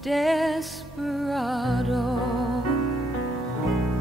Desperado,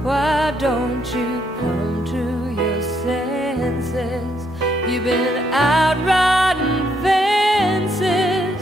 why don't you come to your senses? You've been out riding fences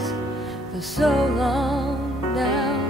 for so long now.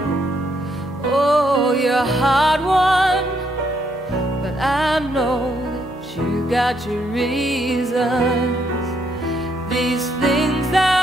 Oh, you're a hard one, but I know that you got your reasons. These things that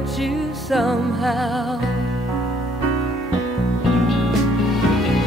hurt you somehow.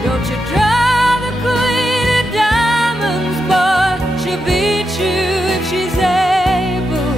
Don't you try the queen of diamonds, boy. She'll beat you if she's able.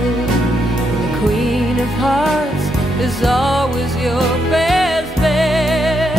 The queen of hearts is always your best bet.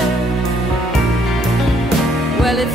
Well, it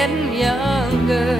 getting younger.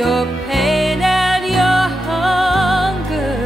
Your pain and your hunger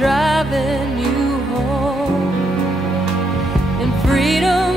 driving you home. And freedom,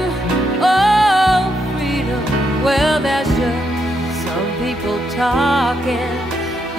oh freedom, well that's just some people talking.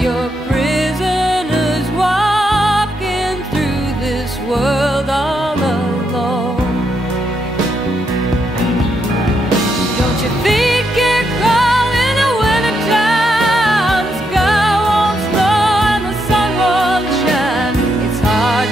Your prisoners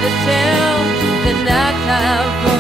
to tell the nighttime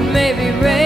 It may be raining.